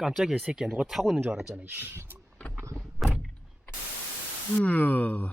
깜짝이야 이 새끼야. 누가 타고 있는 줄 알았잖아 이씨. 어,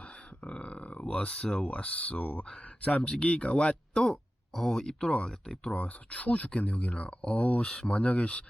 왔어 왔어. 쌈지기가 왔또. 어입 돌아가겠다 입 돌아가서. 추워 죽겠네 여기는. 어우 씨 만약에 씨,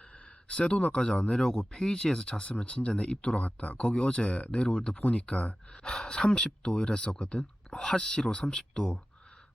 세도나까지 안 내려오고 페이지에서 잤으면 진짜 내 입 돌아갔다. 거기 어제 내려올 때 보니까 30도 이랬었거든? 화씨로 30도.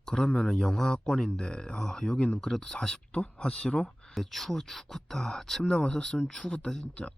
그러면은 영하권인데 아, 여기는 그래도 40도? 화씨로 추워 죽겠다 침 나왔었으면 죽겠다 진짜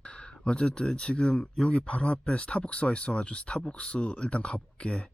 어쨌든 지금 여기 바로 앞에 스타벅스가 있어가지고 스타벅스 일단 가볼게.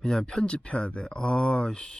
왜냐면 편집해야 돼. 아씨.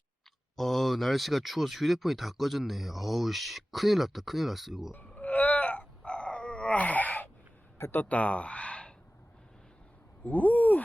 어 날씨가 추워서 휴대폰이 다 꺼졌네. 어우씨 큰일 났다 큰일 났어 이거. 해 떴다 우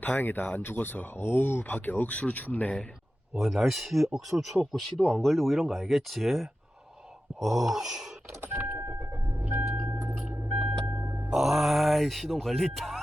다행이다 안 죽어서 어우 밖에 억수로 춥네 와 날씨 억수로 추웠고 시동 안 걸리고 이런 거 알겠지? 어우씨 아이 시동 걸렸다.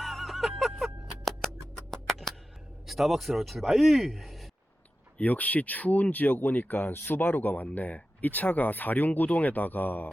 스타벅스로 출발! 역시 추운 지역 오니까 수바루가 많네. 이 차가 4륜구동에다가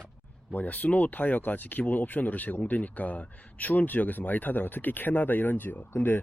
뭐냐 스노우 타이어까지 기본 옵션으로 제공되니까 추운 지역에서 많이 타더라고. 특히 캐나다 이런 지역. 근데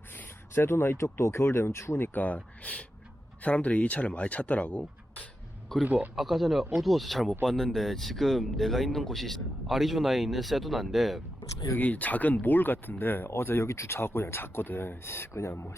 세도나 이쪽도 겨울 되면 추우니까 사람들이 이 차를 많이 찾더라고 그리고 아까 전에 어두워서 잘 못 봤는데 지금 내가 있는 곳이 아리조나에 있는 세도나인데 여기 작은 몰 같은데 어제 여기 주차하고 그냥 잤거든. 씨, 그냥 뭐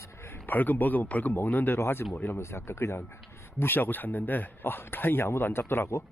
벌금 먹으면 벌금 먹는 대로 하지 뭐 이러면서 약간 그냥 무시하고 잤는데 아 다행히 아무도 안 잡더라고.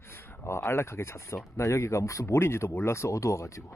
아, 안락하게 잤어. 나 여기가 무슨 몰인지도 몰랐어 어두워가지고.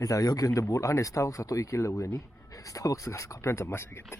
일단 여기 근데 몰 안에 스타벅스가 또 있길래 우연히 스타벅스 가서 커피 한 잔 마셔야겠다.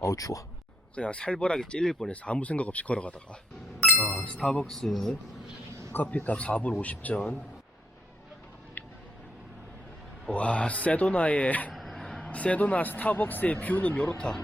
어우 추워. 그냥 살벌하게 찔릴 뻔해서 아무 생각 없이 걸어가다가 아, 스타벅스 커피값 4불 50전. 와 세도나의 세도나 스타벅스의 뷰는 요렇다.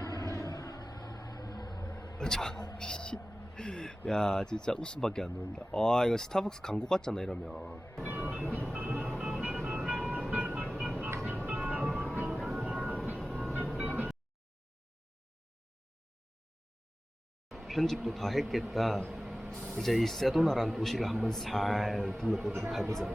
야 진짜 웃음밖에 안 나온다. 아 이거 스타벅스 광고 같잖아 이러면. 편집도 다 했겠다 이제 이 세도나라는 도시를 한번 살 둘러보도록 해보자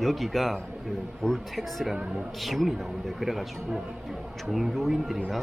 여기가 그 볼텍스라는 뭐 기운이 나온대 그래가지고 종교인들이나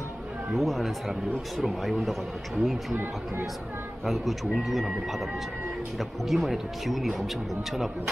요가하는 사람들 억수로 많이 온다고 하더라 좋은 기운을 받기 위해서 나도 그 좋은 기운 한번 받아보자. 일단 보기만 해도 기운이 엄청 넘쳐나 보여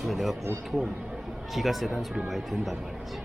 근데 내가 보통 기가 세다는 소리 많이 듣는단 말이지.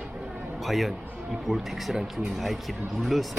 과연 이 볼텍스라는 기운이 나의 기를 눌러서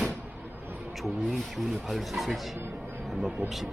좋은 기운을 받을 수 있을지 한번 봅시다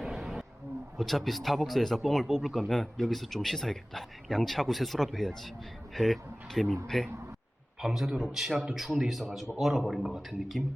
어차피 스타벅스에서 뽕을 뽑을 거면 여기서 좀 씻어야겠다. 양치하고 세수라도 해야지. 해 개민폐. 밤새도록 치약도 추운 데 있어가지고 얼어버린 것 같은 느낌?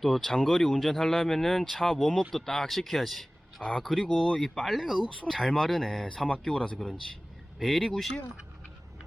또 장거리 운전하려면은 차 웜업도 딱 시켜야지. 아 그리고 이 빨래가 억수로 잘 마르네. 사막기후라서 그런지. 베리굿이야.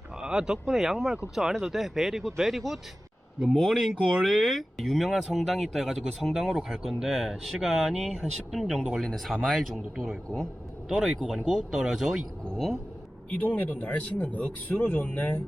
아 덕분에 양말 걱정 안 해도 돼. 베리굿 베리굿 Good morning, Corey. 유명한 성당이 있다 해가지고 그 성당으로 갈 건데 시간이 한 10분 정도 걸리네 4마일 정도 떨어 있고 떨어 있고 아니고 떨어져 있고 이 동네도 날씨는 억수로 좋네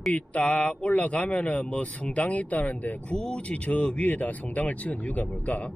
여기 딱 올라가면은 뭐 성당이 있다는데 굳이 저 위에다 성당을 지은 이유가 뭘까?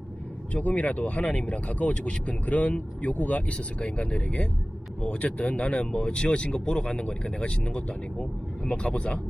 조금이라도 하나님이랑 가까워지고 싶은 그런 요구가 있었을까 인간들에게? 뭐 어쨌든 나는 뭐 지어진 거 보러 가는 거니까 내가 짓는 것도 아니고 한번 가보자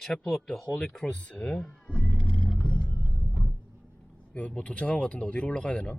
Chapel of the Holy Cross 뭐 도착한 것 같은데 어디로 올라가야 되나?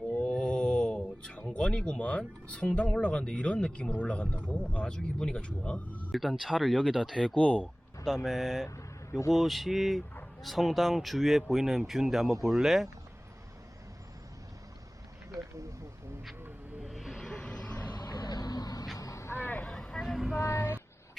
오 장관이구만 성당 올라가는데 이런 느낌으로 올라간다고? 아주 기분이가 좋아 일단 차를 여기다 대고 그 다음에 요것이 성당 주위에 보이는 뷰인데 한번 볼래?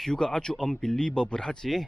뷰가 아주 언빌리버블하지.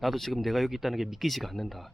나도 지금 내가 여기 있다는 게 믿기지가 않는다.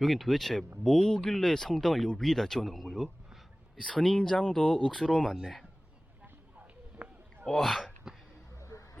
여긴 도대체 뭐길래 성당을 요 위에다 지어놓은 거요? 선인장도 억수로 많네. 와,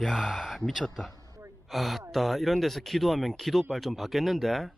야 미쳤다. 아따 이런 데서 기도하면 기도빨 좀 받겠는데?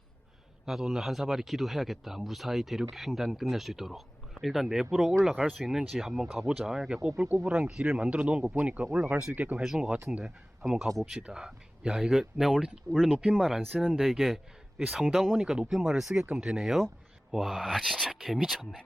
나도 오늘 한 사발이 기도해야겠다. 무사히 대륙 횡단 끝낼 수 있도록 일단 내부로 올라갈 수 있는지 한번 가보자 이렇게 꼬불꼬불한 길을 만들어 놓은 거 보니까 올라갈 수 있게끔 해준 것 같은데 한번 가봅시다 야 이거 내가 원래, 원래 높임말 안 쓰는데 이게 이 성당 오니까 높임말을 쓰게끔 되네요 와 진짜 개미쳤네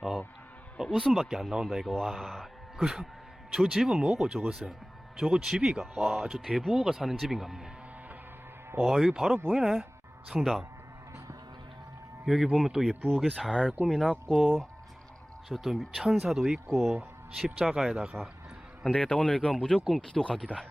어, 어, 웃음밖에 안 나온다 이거 와 그리고 저 집은 뭐고 저것은? 저거 집이가? 와, 저 대부호가 사는 집인가 보네. 와, 여기 바로 보이네. 성당. 여기 보면 또 예쁘게 살 꾸미 놨고, 저 또 천사도 있고, 십자가에다가. 안 되겠다. 오늘 이거 무조건 기도 각이다.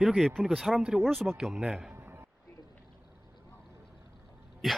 이렇게 예쁘니까 사람들이 올 수밖에 없네. 이야,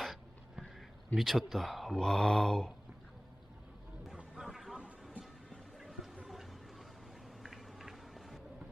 미쳤다. 와우.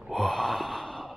와.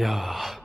야.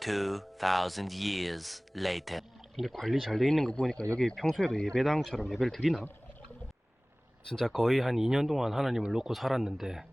Two thousand years later. 근데 관리 잘 돼 있는 거 보니까 여기 평소에도 예배당처럼 예배를 드리나? 진짜 거의 한 2년 동안 하나님을 놓고 살았는데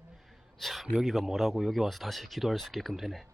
참 여기가 뭐라고 여기 와서 다시 기도할 수 있게끔 되네.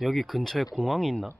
여기 근처에 공항이 있나?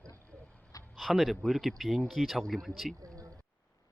하늘에 뭐 이렇게 비행기 자국이 많지?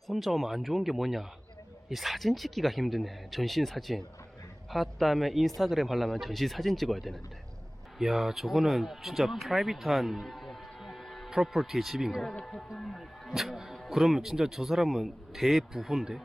혼자 오면 안 좋은 게 뭐냐? 이 사진 찍기가 힘드네. 전신 사진. 하다음에 인스타그램 하려면 전신 사진 찍어야 되는데. 야, 저거는 진짜 프라이빗한 프로퍼티의 집인가? 그러면 진짜 저 사람은 대부호인데?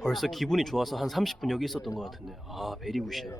벌써 기분이 좋아서 한 30분 여기 있었던 것 같은데. 아 베리굿이야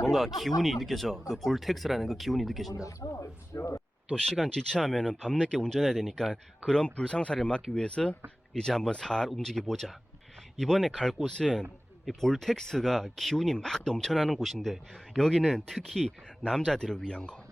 뭔가 기운이 느껴져. 그 볼텍스라는 그 기운이 느껴진다. 또 시간 지체하면은 밤늦게 운전해야 되니까 그런 불상사를 막기 위해서 이제 한번 살 움직여보자. 이번에 갈 곳은 이 볼텍스가 기운이 막 넘쳐나는 곳인데 여기는 특히 남자들을 위한 거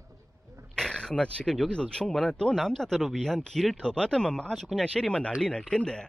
크, 나 지금 여기서도 충분한 또 남자들을 위한 길을 더 받으면 뭐 아주 그냥 쉐리만 난리 날 텐데.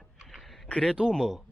그래도 뭐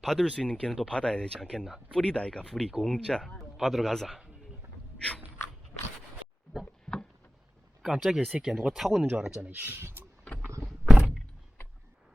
받을 수 있는 길은 또 받아야 되지 않겠나. 뿌리다 이가 뿌리 공짜. 받으러 가자. 휴. 깜짝이야 이 새끼야. 누가 타고 있는 줄 알았잖아 이씨.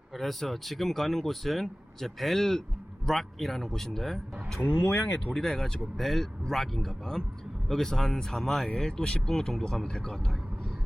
그래서 지금 가는 곳은 이제 벨락이라는 곳인데 종 모양의 돌이라 해가지고 벨락인가봐 여기서 한 4마일 또 10분 정도 가면 될 것 같다.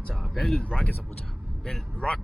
자 벨락에서 보자. 벨락.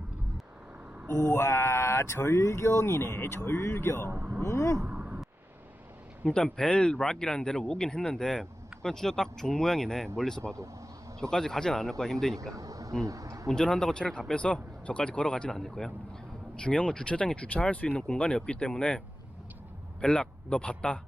우와 절경이네 절경. 응? 일단 벨락이라는 데를 오긴 했는데 그냥 진짜 딱 종 모양이네 멀리서 봐도. 저까지 가진 않을 거야 힘드니까. 응. 운전한다고 체력 다 빼서 저까지 걸어가진 않을 거야. 중요한 건 주차장에 주차할 수 있는 공간이 없기 때문에 벨락 너 봤다?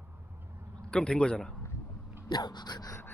그럼 된 거잖아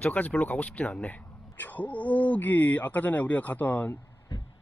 저까지 별로 가고 싶진 않네. 저기 아까 전에 우리가 갔던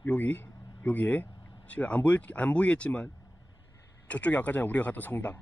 여기 여기에 지금 안 보일 안 보이겠지만 저쪽이 아까 전에 우리가 갔던 성당.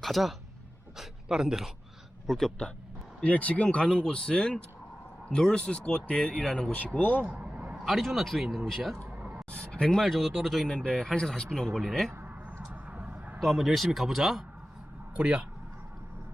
가자. 다른 데로. 볼 게 없다. 이제 지금 가는 곳은 노스 스코텔이라는 곳이고 아리조나 주에 있는 곳이야. 100마일 정도 떨어져 있는데 1시간 40분 정도 걸리네. 또 한번 열심히 가보자. 코리아.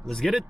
Let's get it